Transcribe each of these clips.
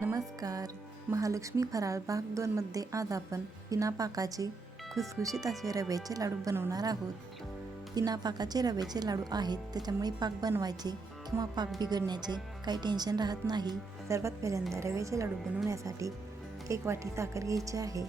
नमस्कार. महालक्ष्मी फराळ भाग दोनमध्ये आज आपण बिना पाकाचे खुसखुशीत असे रव्याचे लाडू बनवणार आहोत. बिना पाकाचे रव्याचे लाडू आहेत त्याच्यामुळे पाक बनवायचे किंवा पाक बिघडण्याचे काही टेन्शन राहत नाही. सर्वात पहिल्यांदा रव्याचे लाडू बनवण्यासाठी एक वाटी साखर घ्यायची आहे.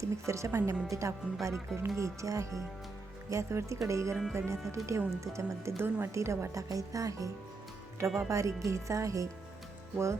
ती मिक्सरच्या भांड्यामध्ये टाकून बारीक करून घ्यायची आहे. गॅसवरती कढई गरम करण्यासाठी ठेवून त्याच्यामध्ये दोन वाटी रवा टाकायचा आहे. रवा बारीक घ्यायचा आहे व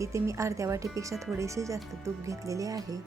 इथे मी अर्ध्या वाटीपेक्षा थोडेसे जास्त तूप घेतलेले आहे.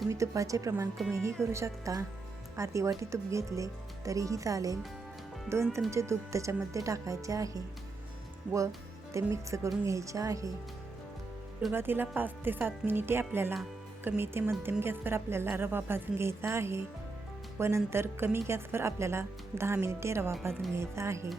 तुम्ही तुपाचे प्रमाण कमीही करू शकता. अर्धी वाटी तूप घेतले तरीही चालेल. दोन चमचे तूप त्याच्यामध्ये टाकायचे आहे व ते मिक्स करून घ्यायचे आहे. सुरुवातीला पाच ते सात मिनिटे आपल्याला कमी ते मध्यम गॅसवर आपल्याला रवा भाजून घ्यायचा आहे व नंतर कमी गॅसवर आपल्याला दहा मिनिटे रवा भाजून घ्यायचा आहे.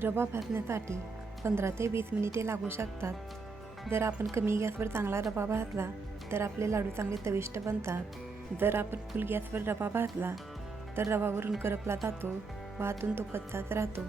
रवा भाजण्यासाठी पंधरा ते वीस मिनिटे लागू शकतात. जर आपण कमी गॅसवर चांगला रवा भाजला तर आपले लाडू चांगले चविष्ट बनतात. जर आपण फुल गॅसवर रवा भाजला तर रवावरून करपला जातो व आतून तो कच्चाच राहतो.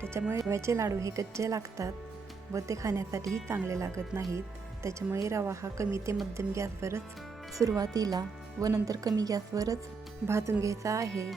त्याच्यामुळे रव्याचे लाडू हे कच्चे लागतात व ते खाण्यासाठीही चांगले लागत नाहीत. त्याच्यामुळे रवा हा कमी ते मध्यम गॅसवरच सुरुवातीला व नंतर कमी गॅसवरच भाजून घ्यायचा आहे.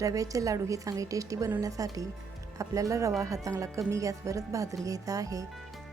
रव्याचे लाडू हे चांगले टेस्टी बनवण्यासाठी आपल्याला रवा हा चांगला कमी गॅसवरच भाजून घ्यायचा आहे.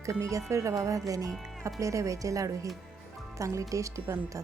कमी गॅसवर रवा भाजल्याने आपले रव्याचे लाडू हे चांगले टेस्टी बनतात.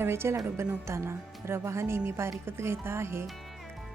रव्याचे लाडू बनवताना रवा हा नेहमी बारीकच घ्यायचा आहे.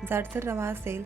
जाडसर रवा असेल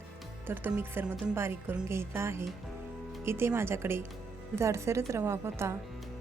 तर तो मिक्सरमधून बारीक करून घ्यायचा आहे. इथे माझ्याकडे जाडसरच रवा होता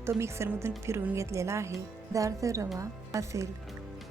तो मिक्सरमधून फिरवून घेतलेला आहे. जाडसर रवा असेल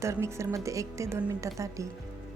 तर मिक्सरमध्ये एक ते दोन मिनटासाठी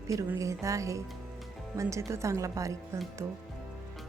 फिरवून घ्यायचा आहे. म्हणजे तो चांगला बारीक बनतो.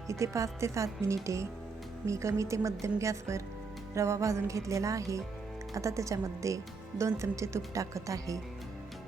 इथे पाच ते सात मिनिटे मी कमी ते मध्यम गॅसवर रवा भाजून घेतलेला आहे. आता त्याच्यामध्ये दोन चमचे तूप टाकत आहे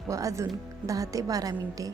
व अजून दहा ते बारा मिनटे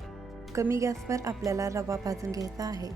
कमी गॅसवर आपल्याला रवा भाजून घ्यायचा आहे.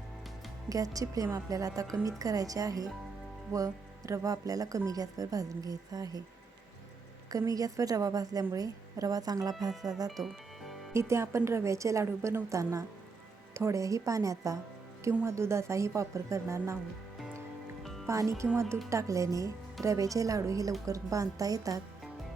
गॅसची फ्लेम आपल्याला आता कमीच करायची आहे व रवा आपल्याला कमी गॅसवर भाजून घ्यायचा आहे. कमी गॅसवर रवा भाजल्यामुळे रवा चांगला भाजला जातो. इथे आपण रव्याचे लाडू बनवताना थोड्याही पाण्याचा किंवा दुधाचाही वापर करणार नाही. पाणी किंवा दूध टाकल्याने रव्याचे लाडू हे लवकर बांधता येतात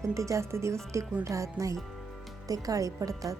पण ते जास्त दिवस टिकून राहत नाहीत ते काळे पडतात.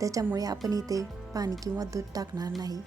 त्याच्यामुळे आपण इथे पाणी किंवा दूध टाकणार नाही.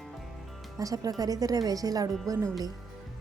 अशा प्रकारे जर रव्याचे लाडू बनवले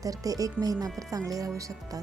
तर ते एक महिनाभर चांगले राहू शकतात.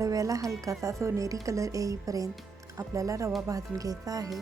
रव्याला हलकासा सोनेरी कलर येईपर्यंत आपल्याला रवा भाजून घ्यायचा आहे.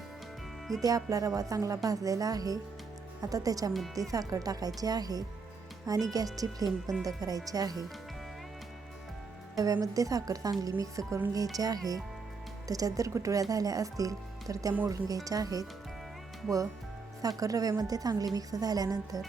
इथे आपला रवा चांगला भाजलेला आहे. आता त्याच्यामध्ये साखर टाकायची आहे. आणि गॅसची फ्लेम बंद करायची आहे. रव्यामध्ये साखर चांगली मिक्स करून घ्यायची आहे. त्याच्यात जर गुटळ्या झाल्या असतील तर त्या मोडून घ्यायच्या आहेत. व साखर रव्यामध्ये चांगली मिक्स झाल्यानंतर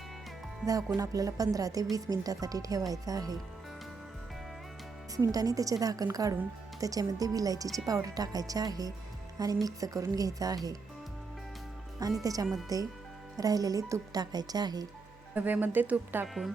झाकून आपल्याला पंधरा ते वीस मिनटासाठी ठेवायचं आहे. वीस मिनिटांनी त्याचे झाकण काढून त्याच्यामध्ये विलायचीची पावडर टाकायची आहे आणि मिक्स करून घ्यायचं आहे. आणि त्याच्यामध्ये राहिलेले तूप टाकायचे आहे. रव्यामध्ये तूप टाकून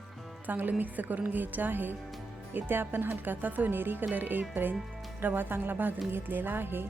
चांगलं मिक्स करून घ्यायचं आहे. इथे आपण हलकासा सोनेरी कलर येईपर्यंत रवा चांगला भाजून घेतलेला आहे.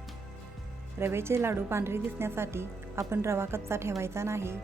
रव्याचे लाडू पांढरे दिसण्यासाठी आपण रवा कच्चा ठेवायचा नाही.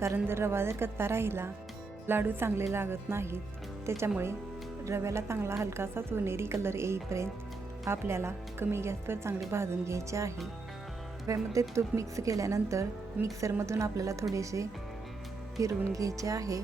कारण जर रवा जर कच्चा राहिला लाडू चांगले लागत नाहीत. त्याच्यामुळे रव्याला चांगला हलकासा सोनेरी कलर येईपर्यंत आपल्याला कमी गॅसवर चांगले भाजून घ्यायचे आहे. रव्यामध्ये तूप मिक्स केल्यानंतर मिक्सरमधून आपल्याला थोडेसे फिरवून घ्यायचे आहे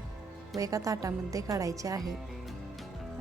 व एका ताटामध्ये काढायचे आहे.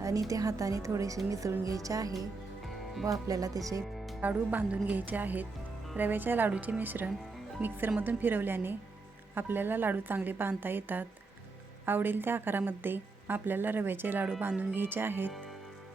आणि ते हाताने थोडेसे मिसळून घ्यायचे आहे व आपल्याला त्याचे लाडू बांधून घ्यायचे आहेत. रव्याच्या लाडूचे मिश्रण मिक्सरमधून फिरवल्याने आपल्याला लाडू चांगले बांधता येतात. आवडेल त्या आकारामध्ये आपल्याला रव्याचे लाडू बांधून घ्यायचे आहेत.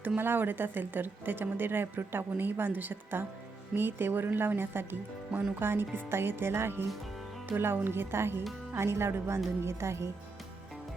तुम्हाला आवडत असेल तर त्याच्यामध्ये ड्रायफ्रूट टाकूनही बांधू शकता. मी ते वरून लावण्यासाठी मनुका आणि पिस्ता घेतलेला आहे. तो लावून घेत आहे आणि लाडू बांधून घेत आहे.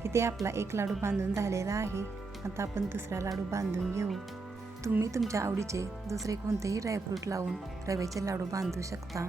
इथे आपला एक लाडू बांधून झालेला आहे. आता आपण दुसरा लाडू बांधून घेऊ. तुम्ही तुमच्या आवडीचे दुसरे कोणतेही ड्रायफ्रूट लावून रव्याचे लाडू बांधू शकता.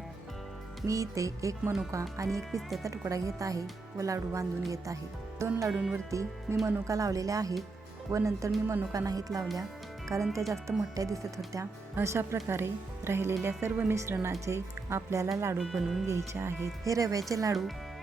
मी इथे एक मनुका आणि एक पिस्त्याचा तुकडा घेत आहे व लाडू बांधून घेत आहे. दोन लाडूंवरती मी मनुका लावलेल्या आहेत व नंतर मी मनुका नाहीत लावल्या. कारण त्या जास्त मोठ्या दिसत होत्या. अशा प्रकारे राहिलेल्या सर्व मिश्रणाचे आपल्याला लाडू बनवून घ्यायचे आहेत. हे रव्याचे लाडू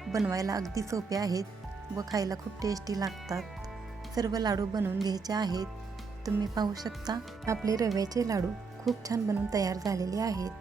बनवायला अगदी सोपे आहेत व खायला खूप टेस्टी लागतात. सर्व लाडू बनवून घ्यायचे आहेत. तुम्ही पाहू शकता आपले रव्याचे लाडू खूप छान बनून तयार झालेले आहेत.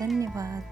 धन्यवाद.